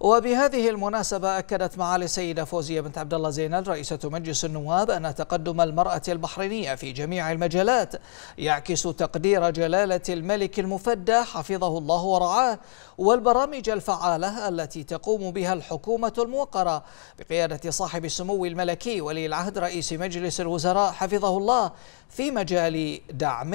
وبهذه المناسبة أكدت معالي السيدة فوزية بنت عبد الله زينل رئيسة مجلس النواب أن تقدم المرأة البحرينية في جميع المجالات يعكس تقدير جلالة الملك المفدى حفظه الله ورعاه والبرامج الفعالة التي تقوم بها الحكومة الموقرة بقيادة صاحب السمو الملكي ولي العهد رئيس مجلس الوزراء حفظه الله في مجال دعم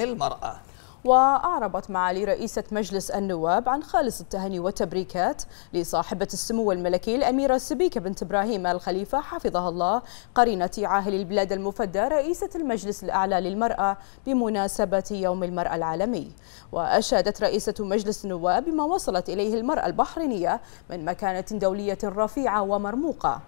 المرأة. وأعربت معالي رئيسة مجلس النواب عن خالص التهاني والتبريكات لصاحبة السمو الملكي الأميرة سبيكة بنت إبراهيم الخليفة حفظها الله قرينة عاهل البلاد المفدى رئيسة المجلس الأعلى للمرأة بمناسبة يوم المرأة العالمي. وأشادت رئيسة مجلس النواب بما وصلت إليه المرأة البحرينية من مكانة دولية رفيعة ومرموقة.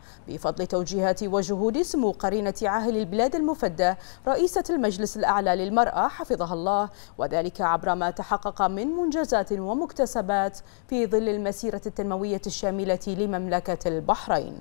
بفضل توجيهات وجهود سمو قرينة عاهل البلاد المفدى رئيسة المجلس الأعلى للمرأة حفظها الله وذلك ذلك عبر ما تحقق من منجزات ومكتسبات في ظل المسيرة التنموية الشاملة لمملكة البحرين.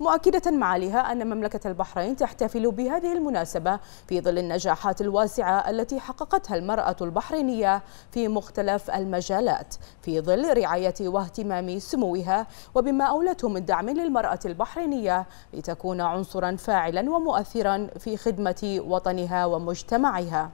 مؤكدة معاليها أن مملكة البحرين تحتفل بهذه المناسبة في ظل النجاحات الواسعة التي حققتها المرأة البحرينية في مختلف المجالات في ظل رعاية واهتمام سموها وبما أولته من دعم للمرأة البحرينية لتكون عنصرا فاعلا ومؤثرا في خدمة وطنها ومجتمعها.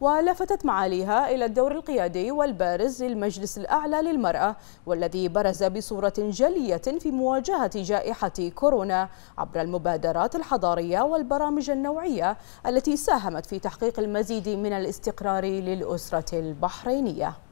ولفتت معاليها إلى الدور القيادي والبارز للمجلس الأعلى للمرأة والذي برز بصورة جلية في مواجهة جائحة كورونا عبر المبادرات الحضارية والبرامج النوعية التي ساهمت في تحقيق المزيد من الاستقرار للأسرة البحرينية.